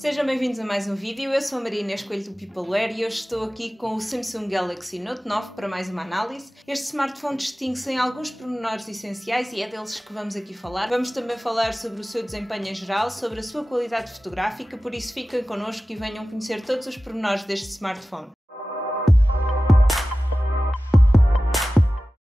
Sejam bem-vindos a mais um vídeo. Eu sou a Maria Inês Coelho do Peopleware e hoje estou aqui com o Samsung Galaxy Note 9 para mais uma análise. Este smartphone distingue-se em alguns pormenores essenciais e é deles que vamos aqui falar. Vamos também falar sobre o seu desempenho em geral, sobre a sua qualidade fotográfica, por isso fiquem connosco e venham conhecer todos os pormenores deste smartphone.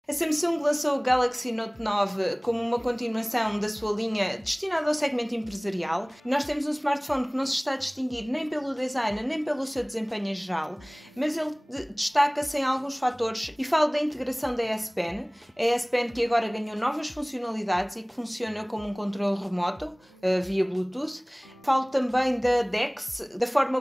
A Samsung lançou o Galaxy Note 9 como uma continuação da sua linha destinada ao segmento empresarial. Nós temos um smartphone que não se está a distinguir nem pelo design nem pelo seu desempenho em geral, mas ele destaca-se em alguns fatores e falo da integração da S Pen. A S Pen que agora ganhou novas funcionalidades e que funciona como um controle remoto uh, via Bluetooth. Falo também da DeX, da forma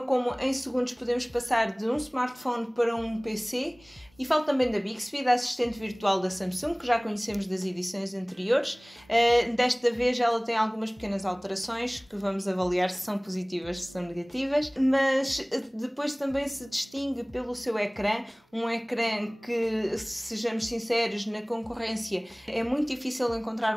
como em segundos podemos passar de um smartphone para um PC e falo também da Bixby, da assistente virtual da Samsung, que já conhecemos das edições anteriores. Uh, desta vez ela tem algumas pequenas alterações que vamos avaliar se são positivas, se são negativas, mas uh, depois também se distingue pelo seu ecrã, um ecrã que, sejamos sinceros, na concorrência é muito difícil encontrar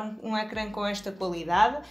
um, um ecrã com esta qualidade uh,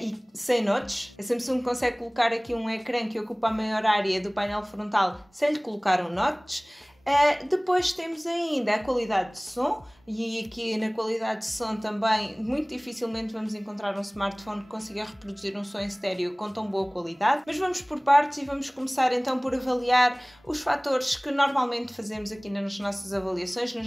e sem notches. A Samsung consegue colocar aqui um ecrã que ocupa a maior área do painel frontal sem lhe colocar um notch. Uh, depois temos ainda a qualidade de som, e aqui na qualidade de som também, muito dificilmente vamos encontrar um smartphone que consiga reproduzir um som em estéreo com tão boa qualidade. Mas vamos por partes e vamos começar então por avaliar os fatores que normalmente fazemos aqui nas nossas avaliações, nas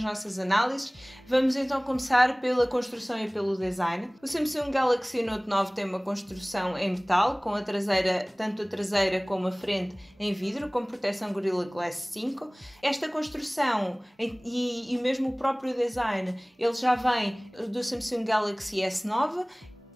nossas análises. Vamos então começar pela construção e pelo design. O Samsung Galaxy Note 9 tem uma construção em metal, com a traseira, tanto a traseira como a frente em vidro, com proteção Gorilla Glass 5. Esta construção e, e mesmo o próprio design ele já vem do Samsung Galaxy S9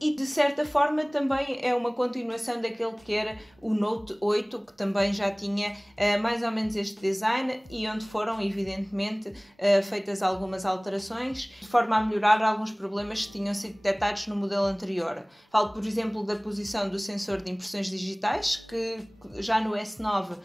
e de certa forma também é uma continuação daquele que era o Note 8, que também já tinha uh, mais ou menos este design e onde foram, evidentemente, uh, feitas algumas alterações de forma a melhorar alguns problemas que tinham sido detectados no modelo anterior. Falo, por exemplo, da posição do sensor de impressões digitais, que já no S9 uh,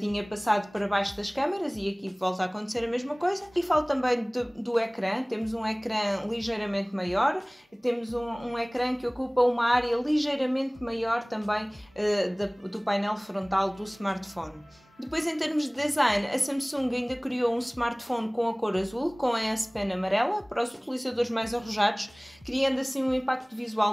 tinha passado para baixo das câmaras e aqui volta a acontecer a mesma coisa. E falo também do, do ecrã, temos um ecrã ligeiramente maior, temos um, um ecrã que ocupa uma área ligeiramente maior também uh, do painel frontal do smartphone. Depois, em termos de design, a Samsung ainda criou um smartphone com a cor azul, com a S Pen amarela, para os utilizadores mais arrojados, criando assim um impacto visual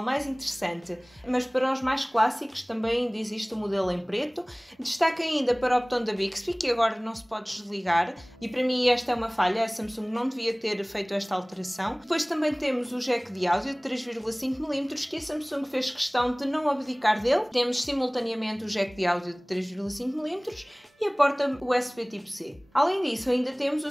mais interessante. Mas para os mais clássicos também ainda existe o um modelo em preto. Destaca ainda para o botão da Bixby, que agora não se pode desligar, e para mim esta é uma falha, a Samsung não devia ter feito esta alteração. Depois também temos o jack de áudio de 3,5mm, que a Samsung fez questão de não abdicar dele. Temos simultaneamente o jack de áudio de 3,5mm e a porta USB tipo C. Além disso, ainda temos o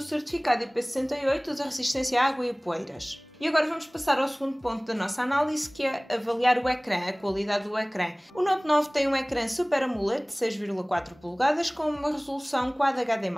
certificado IP68 de resistência à água e a poeiras. E agora vamos passar ao segundo ponto da nossa análise, que é avaliar o ecrã, a qualidade do ecrã. O Note 9 tem um ecrã Super AMOLED de 6,4 polegadas com uma resolução Quad HD+.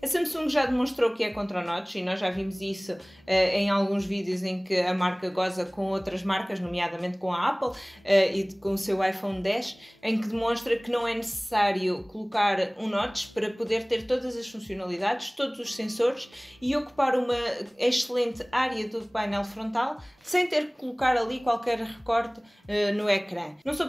A Samsung já demonstrou que é contra notch e nós já vimos isso uh, em alguns vídeos em que a marca goza com outras marcas, nomeadamente com a Apple uh, e com o seu iPhone 10, em que demonstra que não é necessário colocar um notch para poder ter todas as funcionalidades, todos os sensores e ocupar uma excelente área do painel frontal sem ter que colocar ali qualquer recorte uh, no ecrã. Não sou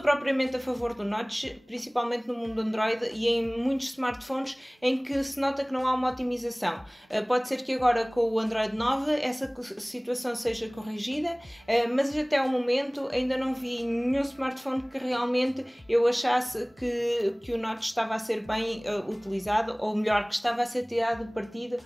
propriamente a favor do notch, principalmente no mundo Android e em muitos smartphones em que se nota que não há uma otimização. Uh, pode ser que agora com o Android 9 essa situação seja corrigida, uh, mas até ao momento ainda não vi nenhum smartphone que realmente eu achasse que, que o notch estava a ser bem utilizado, ou melhor, que estava a ser tirado partido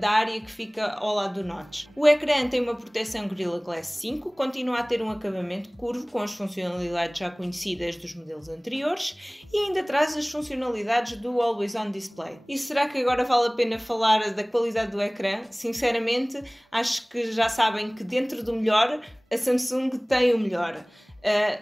da área que fica ao lado do notch. O ecrã tem uma proteção Gorilla Glass 5 continua a ter um acabamento curvo com as funcionalidades já conhecidas dos modelos anteriores e ainda traz as funcionalidades do Always On Display. E será que agora vale a pena falar da qualidade do ecrã? Sinceramente, acho que já sabem que dentro do melhor, a Samsung tem o melhor.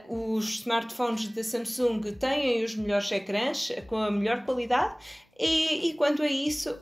Uh, os smartphones da Samsung têm os melhores ecrãs com a melhor qualidade e, e quanto a isso,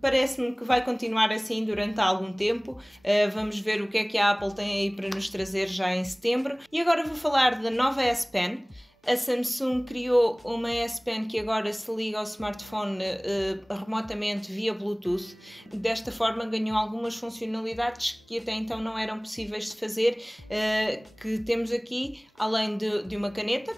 parece-me que vai continuar assim durante algum tempo. Uh, vamos ver o que é que a Apple tem aí para nos trazer já em setembro. E agora vou falar da nova S Pen. A Samsung criou uma S Pen que agora se liga ao smartphone uh, remotamente via Bluetooth. Desta forma ganhou algumas funcionalidades que até então não eram possíveis de fazer, uh, que temos aqui, além de, de, uma caneta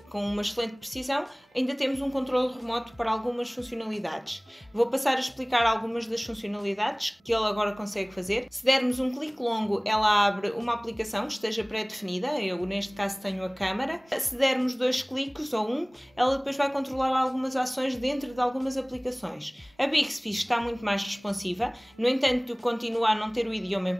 com uma excelente precisão, ainda temos um controle remoto para algumas funcionalidades. Vou passar a explicar algumas das funcionalidades que ele agora consegue fazer. Se dermos um clique longo, ela abre uma aplicação que esteja pré-definida, eu neste caso tenho a câmera. Se dermos dois cliques ou um, ela depois vai controlar algumas ações dentro de algumas aplicações. A Bixby está muito mais responsiva, no entanto, continua a não ter o idioma em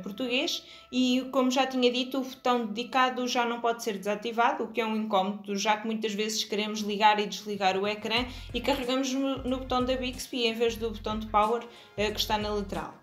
português e, como já tinha dito, o botão dedicado já não pode ser desativado, o que é um incómodo, já que muitas vezes queremos ligar e desligar o ecrã e carregamos no, botão da Bixby em vez do botão de power eh, que está na lateral.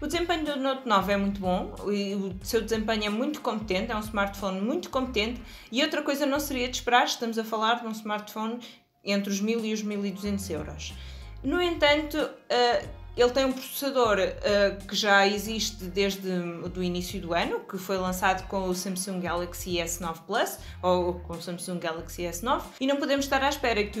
O desempenho do Note 9 é muito bom, o seu desempenho é muito competente, é um smartphone muito competente e outra coisa não seria de esperar, estamos a falar de um smartphone entre os 1000 e os 1200 euros. No entanto, uh, ele tem um processador uh, que já existe desde o início do ano, que foi lançado com o Samsung Galaxy S9 Plus ou com o Samsung Galaxy S9, e não podemos estar à espera que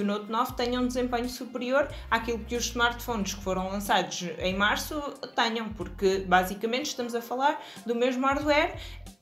o Note 9 tenha um desempenho superior àquilo que os smartphones que foram lançados em março tenham, porque basicamente estamos a falar do mesmo hardware.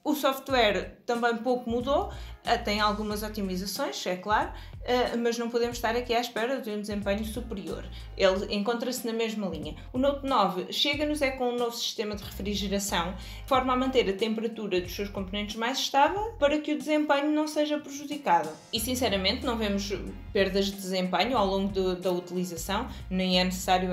O software também pouco mudou, uh, tem algumas otimizações, é claro, uh, mas não podemos estar aqui à espera de um desempenho superior. Ele encontra-se na mesma linha. O Note 9 chega-nos é com um novo sistema de refrigeração, de forma a manter a temperatura dos seus componentes mais estável para que o desempenho não seja prejudicado. E sinceramente não vemos perdas de desempenho ao longo do, da utilização, nem é necessário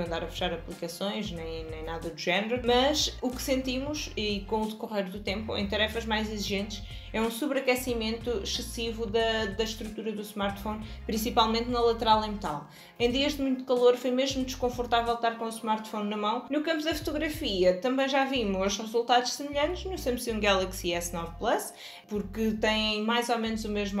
andar a fechar aplicações, nem, nem nada do género, mas o que sentimos e com o decorrer do tempo em tarefas mais exigentes é um sobreaquecimento excessivo da, da estrutura do smartphone, principalmente na lateral em metal. Em dias de muito calor foi mesmo desconfortável estar com o smartphone na mão. No campo da fotografia também já vimos resultados semelhantes no Samsung Galaxy S9 Plus, porque têm mais ou menos o mesmo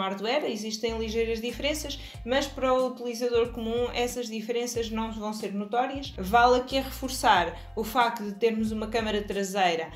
hardware, existem ligeiras diferenças, mas para o utilizador comum essas diferenças não vão ser notórias. Vale aqui a reforçar o facto de termos uma câmara traseira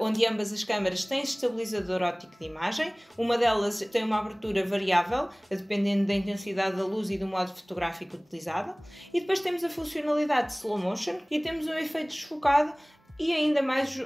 onde ambas as câmaras têm estabilizador óptico de imagem. Uma delas tem uma abertura variável, dependendo da intensidade da luz e do modo fotográfico utilizado. E depois temos a funcionalidade de slow motion e temos um efeito desfocado e ainda mais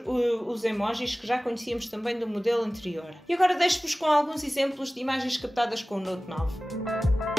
os emojis que já conhecíamos também do modelo anterior. E agora deixo-vos com alguns exemplos de imagens captadas com o Note 9.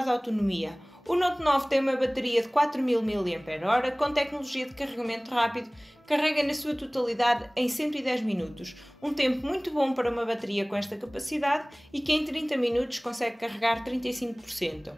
Falar da autonomia. O Note 9 tem uma bateria de 4000 mAh com tecnologia de carregamento rápido, carrega na sua totalidade em 110 minutos, um tempo muito bom para uma bateria com esta capacidade e que em 30 minutos consegue carregar 35%.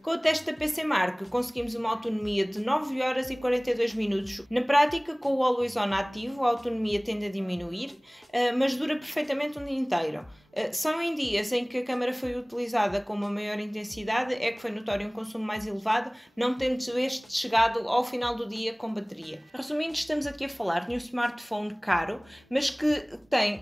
Com o teste da PC Mark conseguimos uma autonomia de 9 horas e 42 minutos. Na prática, com o Always On ativo, a autonomia tende a diminuir, eh, mas dura perfeitamente um dia inteiro. Eh, só em dias em que a câmara foi utilizada com uma maior intensidade é que foi notório um consumo mais elevado, não tendo este chegado ao final do dia com bateria. Resumindo, estamos aqui a falar de um smartphone caro, mas que tem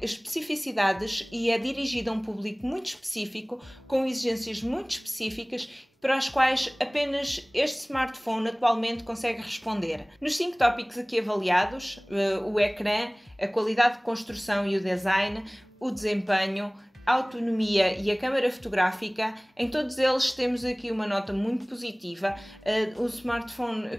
especificidades e é dirigido a um público muito específico, com exigências muito específicas para as quais apenas este smartphone atualmente consegue responder. Nos cinco tópicos aqui avaliados, eh, o ecrã, a qualidade de construção e o design, o desempenho, a autonomia e a câmara fotográfica, em todos eles temos aqui uma nota muito positiva, uh, o smartphone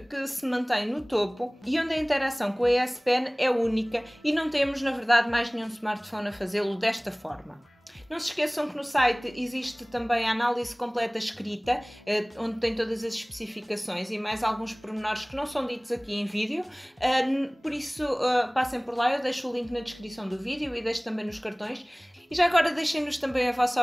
que se mantém no topo e onde a interação com a S Pen é única e não temos, na verdade, mais nenhum smartphone a fazê-lo desta forma. Não se esqueçam que no site existe também a análise completa escrita, eh, onde tem todas as especificações e mais alguns pormenores que não são ditos aqui em vídeo. Eh, por isso, eh, passem por lá, eu deixo o link na descrição do vídeo e deixo também nos cartões. E já agora deixem-nos também a vossa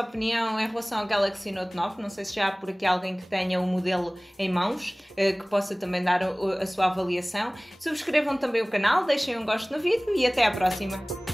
opinião em relação ao Galaxy Note 9. Não sei se já há por aqui alguém que tenha o modelo em mãos, que possa também dar a sua avaliação. Subscrevam também o canal, deixem um gosto no vídeo e até à próxima!